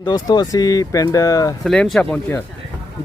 ਦੋਸਤੋ, ਅਸੀਂ ਪਿੰਡ ਸਲੇਮ ਸ਼ਾਹ ਪਹੁੰਚੇ ਹਾਂ,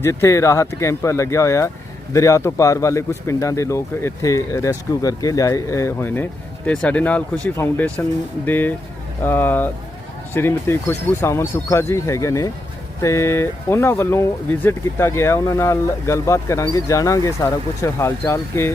ਜਿੱਥੇ ਰਾਹਤ ਕੈਂਪ ਲੱਗਿਆ ਹੋਇਆ ਦਰਿਆ ਤੋਂ ਪਾਰ ਵਾਲੇ ਕੁਝ ਪਿੰਡਾਂ ਦੇ ਲੋਕ ਇੱਥੇ ਰੈਸਕਿਊ ਕਰਕੇ ਲਿਆਏ ਹੋਏ ਨੇ। ਤੇ ਸਾਡੇ ਨਾਲ ਖੁਸ਼ੀ ਫਾਊਂਡੇਸ਼ਨ ਦੇ ਸ਼੍ਰੀਮਤੀ ਖੁਸ਼ਬੂ ਸਾਵਨ ਸੁੱਖਾ ਜੀ ਹੈਗੇ ਨੇ। ਤੇ ਉਹਨਾਂ ਵੱਲੋਂ ਵਿਜ਼ਿਟ ਕੀਤਾ ਗਿਆ, ਉਹਨਾਂ ਨਾਲ ਗੱਲਬਾਤ ਕਰਾਂਗੇ, ਜਾਣਾਂਗੇ ਸਾਰਾ ਕੁਝ ਹਾਲਚਾਲ ਕਿ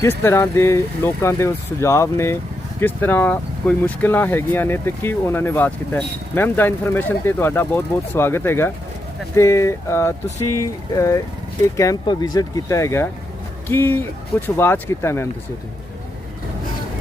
ਕਿਸ ਤਰ੍ਹਾਂ ਦੇ ਲੋਕਾਂ ਦੇ ਉਸ ਸੁਝਾਅ ਨੇ ਕਿਸ ਤਰ੍ਹਾਂ ਕੋਈ ਮੁਸ਼ਕਲਾਂ ਹੈਗੀਆਂ ਨੇ ਤੇ ਕੀ ਉਹਨਾਂ ਨੇ ਵਾਚ ਕੀਤਾ ਮੈਮ ਦਾ ਇਨਫੋਰਮੇਸ਼ਨ ਤੇ ਤੁਹਾਡਾ ਬਹੁਤ-ਬਹੁਤ ਸਵਾਗਤ ਹੈਗਾ। ਤੇ ਤੁਸੀਂ ਇਹ ਕੈਂਪ ਵਿਜ਼ਿਟ ਕੀਤਾ ਹੈਗਾ। ਕੀ ਕੁਝ ਵਾਚ ਕੀਤਾ ਮੈਮ ਤੁਸੀਂ ਉੱਥੇ?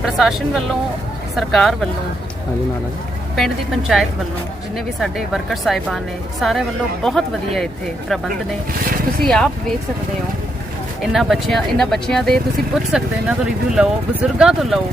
ਪ੍ਰਸ਼ਾਸਨ ਵੱਲੋਂ ਸਰਕਾਰ ਵੱਲੋਂ ਹਾਂਜੀ ਜੀ। ਪਿੰਡ ਦੀ ਪੰਚਾਇਤ ਵੱਲੋਂ ਜਿੰਨੇ ਵੀ ਸਾਡੇ ਵਰਕਰ ਸਾਹਿਬਾਨ ਨੇ ਸਾਰੇ ਵੱਲੋਂ ਬਹੁਤ ਵਧੀਆ ਇੱਥੇ ਪ੍ਰਬੰਧ ਨੇ। ਤੁਸੀਂ ਆਪ ਵੇਖ ਸਕਦੇ ਹੋ ਇਹਨਾਂ ਬੱਚਿਆਂ ਇਹਨਾਂ ਬੱਚਿਆਂ ਦੇ ਤੁਸੀਂ ਪੁੱਛ ਸਕਦੇ ਹੋ ਇਹਨਾਂ ਤੋਂ ਰਿਵਿਊ ਲਓ ਬਜ਼ੁਰਗਾਂ ਤੋਂ ਲਓ।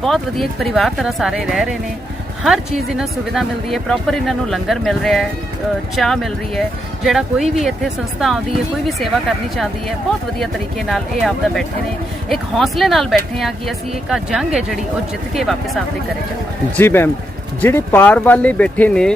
ਬਹੁਤ ਵਧੀਆ ਇੱਕ ਪਰਿਵਾਰ ਤਰ੍ਹਾਂ ਸਾਰੇ ਰਹਿ ਰਹੇ ਨੇ। ਹਰ ਚੀਜ਼ ਇਹਨਾਂ ਸੁਵਿਧਾ ਮਿਲਦੀ ਹੈ ਪ੍ਰੋਪਰ ਇਹਨਾਂ ਨੂੰ ਲੰਗਰ ਮਿਲ ਰਿਹਾ ਹੈ ਚਾਹ ਮਿਲ ਰਹੀ ਹੈ। ਜਿਹੜਾ ਕੋਈ ਵੀ ਇੱਥੇ ਸੰਸਥਾ ਆਉਂਦੀ ਹੈ ਕੋਈ ਵੀ ਸੇਵਾ ਕਰਨੀ ਚਾਹੁੰਦੀ ਹੈ ਬਹੁਤ ਵਧੀਆ ਤਰੀਕੇ ਨਾਲ ਇਹ ਆਪਦਾ ਬੈਠੇ ਨੇ। ਇੱਕ ਹੌਸਲੇ ਨਾਲ ਬੈਠੇ ਆ ਕਿ ਅਸੀਂ ਇੱਕ ਜੰਗ ਹੈ ਜਿਹੜੀ ਉਹ ਜਿੱਤ ਕੇ ਵਾਪਸ ਆਪਦੇ ਘਰੇ ਜਾਵਾਂਗੇ ਜੀ ਮੈਮ ਜਿਹੜੇ ਪਾਰ ਵਾਲੇ ਬੈਠੇ ਨੇ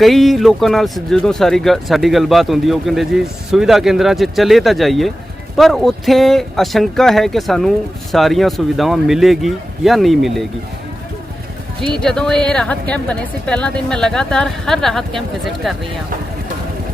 ਕਈ ਲੋਕਾਂ ਨਾਲ ਜਦੋਂ ਸਾਰੀ ਗ- ਸਾਡੀ ਗੱਲਬਾਤ ਹੁੰਦੀ ਹੈ, ਉਹ ਕਹਿੰਦੇ ਜੀ ਸੁਵਿਧਾ ਕੇਂਦਰਾਂ 'ਚ ਚਲੇ ਤਾਂ ਜਾਈਏ ਪਰ ਉੱਥੇ ਆਸ਼ੰਕਾ ਹੈ ਕਿ ਸਾਨੂੰ ਸਾਰੀਆਂ ਸੁਵਿਧਾਵਾਂ ਮਿਲੇਗੀ ਜਾਂ ਨਹੀਂ ਮਿਲੇਗੀ। ਜੀ, ਜਦੋਂ ਇਹ ਰਾਹਤ ਕੈਂਪ ਬਣੇ ਸੀ, ਪਹਿਲਾਂ ਦਿਨ ਮੈਂ ਲਗਾਤਾਰ ਹਰ ਰਾਹਤ ਕੈਂਪ ਵਿਜ਼ਿਟ ਕਰ ਰਹੀ ਹਾਂ।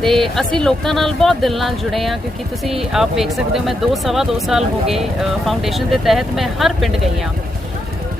ਤੇ ਅਸੀਂ ਲੋਕਾਂ ਨਾਲ ਬਹੁਤ ਦਿਲ ਨਾਲ ਜੁੜੇ ਹਾਂ, ਕਿਉਂਕਿ ਤੁਸੀਂ ਆਪ ਵੇਖ ਸਕਦੇ ਹੋ, ਮੈਂ 2 ਸਵਾ 2 ਸਾਲ ਹੋ ਗਏ ਫਾਊਂਡੇਸ਼ਨ ਦੇ ਤਹਿਤ ਮੈਂ ਹਰ ਪਿੰਡ ਗਈ ਹਾਂ।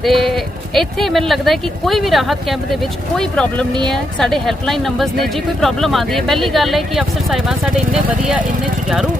ਤੇ ਇੱਥੇ ਮੈਨੂੰ ਲੱਗਦਾ ਹੈ ਕਿ ਕੋਈ ਵੀ ਰਾਹਤ ਕੈਂਪ ਦੇ ਵਿੱਚ ਕੋਈ ਪ੍ਰੋਬਲਮ ਨਹੀਂ ਹੈ। ਸਾਡੇ ਹੈਲਪਲਾਈਨ ਨੰਬਰਸ ਨੇ, ਜੇ ਕੋਈ ਪ੍ਰੋਬਲਮ ਆਉਂਦੀ ਹੈ, ਪਹਿਲੀ ਗੱਲ ਹੈ ਕਿ ਅਫਸਰ ਸਾਹਿਬਾਨ ਸਾਡੇ ਇੰਨੇ ਵਧੀਆ, ਇੰਨੇ ਜੁਝਾਰੂ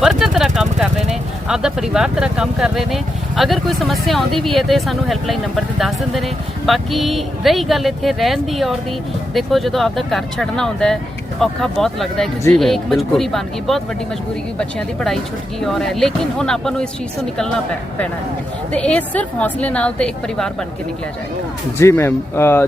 ਵਰਕਰ ਤਰ੍ਹਾਂ ਕੰਮ ਕਰ ਰਹੇ ਨੇ ਆਪਦਾ ਪਰਿਵਾਰ ਤਰ੍ਹਾਂ ਕੰਮ ਕਰ ਰਹੇ ਨੇ। ਅਗਰ ਕੋਈ ਸਮੱਸਿਆ ਆਉਂਦੀ ਵੀ ਹੈ ਤੇ ਸਾਨੂੰ ਹੈਲਪਲਾਈਨ ਨੰਬਰ ਤੇ ਦੱਸ ਦਿੰਦੇ ਨੇ। ਬਾਕੀ ਰਹੀ ਗੱਲ ਇੱਥੇ ਰਹਿਣ ਦੀ ਔਰ ਦੀ ਦੇਖੋ ਜਦੋਂ ਆਪਦਾ ਘਰ ਛੱਡਣਾ ਹੁੰਦਾ ਹੈ ਔਖਾ ਬਹੁਤ ਲੱਗਦਾ ਹੈ ਕਿਉਂਕਿ ਇਹ ਇੱਕ ਮਜਬੂਰੀ। ਬਣ ਗਈ ਬਹੁਤ ਵੱਡੀ ਮਜਬੂਰੀ ਕਿ ਬੱਚਿਆਂ ਦੀ ਪੜ੍ਹਾਈ ਛੁੱਟ ਗਈ ਔਰ ਹੈ। ਲੇਕਿਨ ਹੁਣ ਆਪਾਂ ਨੂੰ ਇਸ ਚੀਜ਼ ਤੋਂ ਨਿਕਲਣਾ ਪੈਣਾ ਹੈ। ਤੇ ਇਹ ਸਿਰਫ ਹੌਸਲੇ ਨਾਲ ਤੇ ਇੱਕ ਪਰਿਵਾਰ ਬਣ ਕੇ ਨਿਕਲਿਆ ਜਾਏਗਾ। ਜੀ ਮੈਮ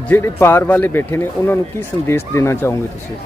ਜਿਹੜੇ ਪਾਰ ਵਾਲੇ ਬੈਠੇ ਨੇ ਉਹਨਾਂ ਨੂੰ ਕੀ ਸੰਦੇਸ਼ ਦੇਣਾ ਚਾਹੋਗੇ ਤੁਸੀਂ?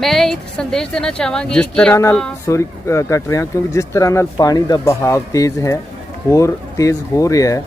ਮੈਂ ਇੱਕ ਸੰਦੇਸ਼ ਦੇਣਾ ਚਾਹਾਂਗੀ ਜਿਸ ਤਰ੍ਹਾਂ ਨਾਲ ਸੋਰੀ ਕੱਟ ਰਿਹਾ ਕਿਉਂਕਿ ਜਿਸ ਤਰ੍ਹਾਂ ਨਾਲ ਪਾਣੀ ਦਾ ਬਹਾਵ ਤੇਜ਼ ਹੈ ਹੋਰ ਤੇਜ਼ ਹੋ ਰਿਹਾ ਹੈ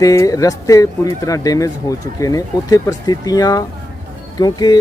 ਤੇ ਰਸਤੇ ਪੂਰੀ ਤਰ੍ਹਾਂ ਡੈਮੇਜ ਹੋ ਚੁੱਕੇ ਨੇ ਉੱਥੇ ਪਰਿਸਥਿਤੀਆਂ ਕਿਉਂਕਿ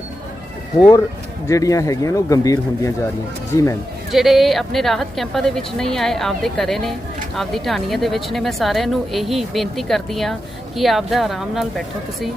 ਹੋਰ ਜਿਹੜੀਆਂ ਹੈਗੀਆਂ ਨੇ ਉਹ ਗੰਭੀਰ ਹੁੰਦੀਆਂ ਜਾ ਰਹੀਆਂ ਜੀ ਮੈਮ ਜਿਹੜੇ ਆਪਣੇ ਰਾਹਤ ਕੈਂਪਾਂ ਦੇ ਵਿੱਚ ਨਹੀਂ ਆਏ ਆਪਦੇ ਘਰੇ ਨੇ ਆਪਦੀ ਢਾਣੀਆਂ ਦੇ ਵਿੱਚ ਨੇ ਮੈਂ ਸਾਰਿਆਂ ਨੂੰ ਇਹੀ ਬੇਨਤੀ ਕਰਦੀ ਆ ਕਿ ਆਪਦਾ ਆਰਾਮ ਨਾਲ ਬੈਠੋ ਤੁਸੀਂ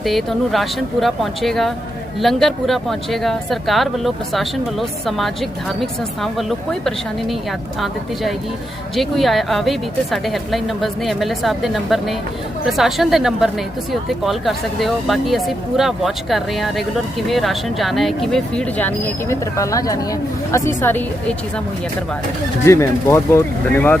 ਤੇ ਤੁਹਾਨੂੰ ਰਾਸ਼ਨ ਪੂਰਾ ਪਹੁੰਚੇਗਾ। ਲੰਗਰ ਪੂਰਾ ਪਹੁੰਚੇਗਾ। ਸਰਕਾਰ ਵੱਲੋਂ, ਪ੍ਰਸ਼ਾਸਨ ਵੱਲੋਂ, ਸਮਾਜਿਕ, ਧਾਰਮਿਕ ਸੰਸਥਾਵਾਂ ਵੱਲੋਂ ਕੋਈ ਪਰੇਸ਼ਾਨੀ ਨਹੀਂ ਆ- ਦਿੱਤੀ ਜਾਏਗੀ। ਜੇ ਕੋਈ ਆ- ਆਵੇ ਵੀ ਤੇ ਸਾਡੇ ਹੈਲਪਲਾਈਨ ਨੰਬਰਸ ਨੇ ਐਮਐਲਏ ਸਾਹਿਬ ਦੇ ਨੰਬਰ ਨੇ, ਪ੍ਰਸ਼ਾਸਨ ਦੇ ਨੰਬਰ ਨੇ, ਤੁਸੀਂ ਉੱਥੇ ਕਾਲ ਕਰ ਸਕਦੇ ਹੋ। ਬਾਕੀ ਅਸੀਂ ਪੂਰਾ ਵਾਚ ਕਰ ਰਹੇ ਹਾਂ ਰੈਗੂਲਰ ਕਿਵੇਂ ਰਾਸ਼ਨ ਜਾਣਾ ਹੈ, ਕਿਵੇਂ ਫੀਡ ਜਾਣੀ ਹੈ, ਕਿਵੇਂ ਤਰਪਾਲਾਂ ਜਾਣੀ ਹੈ ਅਸੀਂ ਸਾਰੀ ਇਹ ਚੀਜ਼ਾਂ ਮੁਹੱਈਆ ਕਰਵਾ ਰਹੇ ਹਾਂ। ਜੀ ਮੈਮ ਬਹੁਤ ਬਹੁਤ ਧੰਨਵਾਦ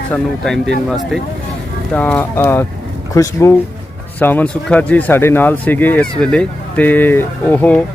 ਸਾਨੂੰ ਟਾਈਮ ਦੇਣ ਵਾਸਤੇ। ਤਾਂ ਖੁਸ਼ਬੂ ਸਾਵਨ ਸੁੱਖਾ ਜੀ ਸਾਡੇ ਨਾਲ ਸੀਗੇ ਇਸ ਵੇਲੇ ਤੇ ਉਹ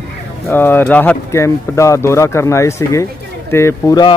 ਰਾਹਤ ਕੈਂਪ ਦਾ ਦੌਰਾ ਕਰਨ ਆਏ ਸੀਗੇ ਤੇ ਪੂਰਾ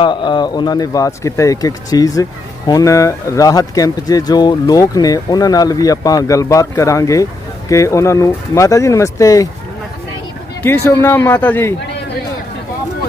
ਉਹਨਾਂ ਨੇ ਵਾਚ ਕੀਤਾ ਇੱਕ ਇੱਕ ਚੀਜ਼। ਹੁਣ ਰਾਹਤ ਕੈਂਪ 'ਚ ਜੋ ਲੋਕ ਨੇ ਉਹਨਾਂ ਨਾਲ ਵੀ ਆਪਾਂ ਗੱਲਬਾਤ ਕਰਾਂਗੇ ਕਿ ਉਹਨਾਂ ਨੂੰ ਮਾਤਾ ਜੀ ਨਮਸਤੇ। ਕੀ ਸ਼ੁਭ ਨਾਮ ਮਾਤਾ ਜੀ?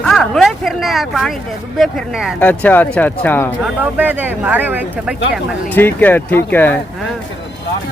ਆ ਰੁਲੇ ਫਿਰਨੇ ਆ ਪਾਣੀ ਦੇ ਡੁੱਬੇ ਫਿਰਨੇ ਆ। ਅੱਛਾ ਅੱਛਾ ਅੱਛਾ। ਡੋਬੇ ਦੇ ਮਾਰੇ ਵੇ ਇੱਥੇ ਬੈਠੇ ਮੱਲੀ। ਠੀਕ ਹੈ ਠੀਕ ਹੈ।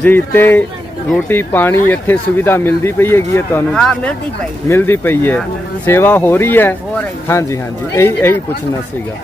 ਜੀ ਤੇ ਰੋਟੀ ਪਾਣੀ ਇੱਥੇ ਸੁਵਿਧਾ ਮਿਲਦੀ ਪਈ ਹੈਗੀ ਹੈ ਤੁਹਾਨੂੰ? ਹਾਂ ਮਿਲਦੀ ਪਈ। ਮਿਲਦੀ ਪਈ ਹੈ। ਸੇਵਾ ਹੋ ਰਹੀ ਹੈ? ਹੋ ਰਹੀ ਹੈ। ਹਾਂਜੀ ਹਾਂਜੀ। ਇਹੀ ਇਹੀ ਪੁੱਛਣਾ ਸੀਗਾ।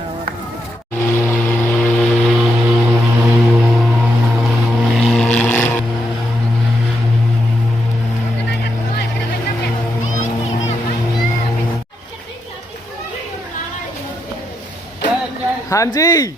ਹਾਂਜੀ।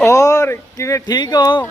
ਔਰ ਕਿਵੇਂ ਠੀਕ ਹੋ?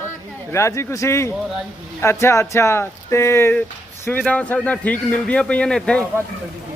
ਰਾਜੀ ਖੁਸ਼ੀ? ਅੱਛਾ ਅੱਛਾ। ਤੇ ਸੁਵਿਧਾਵਾਂ ਸਭ ਨਾਲ ਠੀਕ ਮਿਲਦੀਆਂ ਪਈਆਂ ਨੇ ਇੱਥੇ?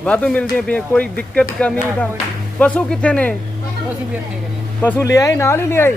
ਵਾਧੂ ਮਿਲਦੀਆਂ ਪਈਆਂ ਕੋਈ ਦਿੱਕਤ ਕਮੀ ਦਾ ਪਸ਼ੂ ਕਿੱਥੇ ਨੇ? ਪਸ਼ੂ ਲਿਆਏ ਨਾਲ ਹੀ ਲਿਆਏ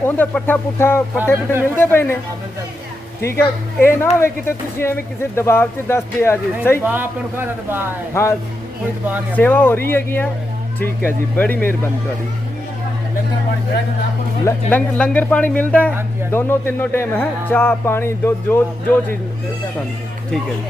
ਉਹਦੇ ਪੱਠਾ ਪੁੱਠਾ ਪੱਠੇ ਪੁੱਠੇ ਮਿਲਦੇ ਪਏ ਨੇ? ਠੀਕ ਹੈ ਇਹ ਨਾ ਹੋਵੇ ਕਿਤੇ ਤੁਸੀਂ ਐਵੇਂ ਕਿਸੇ ਦਬਾਅ 'ਚ ਦੱਸਦੇ ਆ ਜੀ ਸਹੀ? ਹਾਂ? ਸੇਵਾ ਹੋ ਰਹੀ ਹੈਗੀ ਆ ਠੀਕ ਹੈ ਜੀ ਬੜੀ ਮਿਹਰਬਾਨੀ ਤੁਹਾਡੀ। ਲੰਗਰ ਪਾਣੀ ਮਿਲਦਾ ਹੈ? ਦੋਨੋਂ ਤਿੰਨੋਂ ਟਾਈਮ ਹੈ। ਚਾਹ ਪਾਣੀ ਦੋ ਜੋ ਜੋ ਚੀਜ਼ ਠੀਕ ਹੈ ਜੀ।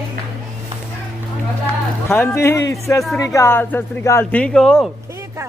ਹਾਂਜੀ ਸਤਿ ਸ੍ਰੀ ਅਕਾਲ ਸਤਿ ਸ੍ਰੀ ਅਕਾਲ। ਠੀਕ ਹੋ? ਠੀਕ ਹੈ।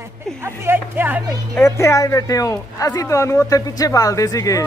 ਅਸੀਂ ਇੱਥੇ ਆਏ ਬੈਠੇ ਇੱਥੇ ਆਏ ਬੈਠੇ ਹੋ। ਅਸੀਂ ਤੁਹਾਨੂੰ ਉੱਥੇ ਪਿੱਛੇ ਪਾਲਦੇ ਸੀਗੇ।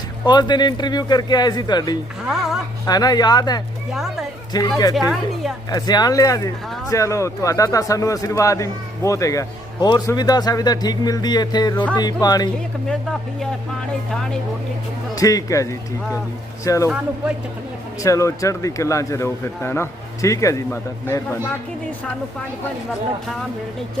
ਉਸ ਦਿਨ ਇੰਟਰਵਿਊ ਕਰਕੇ ਆਏ ਸੀ ਤੁਹਾਡੀ। ਹਾਂ। ਹੈ ਨਾ? ਯਾਦ ਹੈ? ਯਾਦ ਹੈ। ਠੀਕ ਹੈ ਠੀਕ ਲਿਆ ਹੈ ਸਿਆਣ ਲਿਆ ਜੀ ਚਲੋ ਤੁਹਾਡਾ ਤਾਂ ਸਾਨੂੰ ਆਸ਼ੀਰਵਾਦ ਹੀ ਬਹੁਤ ਹੈਗਾ। ਹੋਰ ਸੁਵਿਧਾ ਸੁਵਿਧਾ ਠੀਕ ਮਿਲਦੀ ਹੈ ਇੱਥੇ ਰੋਟੀ ਸਭ ਕੁਛ ਪਾਣੀ? ਠੀਕ ਮਿਲਦਾ ਪਿਆ ਪਾਣੀ ਥਾਣੀ ਰੋਟੀ ਟੁੱਕਰ ਠੀਕ ਹੈ ਜੀ ਠੀਕ ਹੈ ਜੀ। ਚਲੋ। ਸਾਨੂੰ ਕੋਈ ਤਕਲੀਫ ਨਹੀਂ ਚਲੋ ਚੜ੍ਹਦੀ ਕਲਾਂ 'ਚ ਰਹੋ ਫਿਰ ਤਾਂ ਨਾ। ਠੀਕ ਹੈ ਜੀ ਮਾਤਾ ਮਿਹਰਬਾਨੀ। ਬਾਕੀ ਦੀ ਸਾਨੂੰ ਪੰਜ ਪੰਜ ਮਰਲੇ ਥਾਂ ਮਿਲਣੀ ਚਾਹੀਦੀ।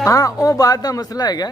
ਹਾਂ ਉਹ ਬਾਤ ਦਾ ਮਸਲਾ ਹੈਗਾ।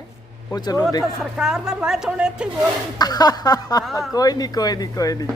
ਉਹ ਚਲੋ ਉਹ ਦੇਖ। ਤਾਂ ਸਰਕਾਰ ਦਾ ਮੈਂ ਥੋੜੇ ਇੱਥੇ ਹੀ ਬੋਲ ਦਿੱਤੀ। ਕੋਈ ਨਹੀਂ ਕੋਈ ਨਹੀਂ ਕੋਈ ਨਹੀਂ।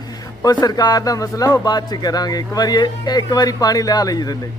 ਉਹ ਸਰਕਾਰ ਦਾ ਮਸਲਾ ਉਹ ਬਾਅਦ ਚ ਕਰਾਂਗੇ। ਇੱਕ ਵਾਰੀ ਇਹ- ਇੱਕ ਵਾਰੀ ਪਾਣੀ ਲਿਆ ਲਈ ਥੱਲੇ।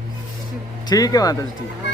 ਠੀਕ ਹੈ ਮਾਤਾ ਜੀ ਠੀਕ।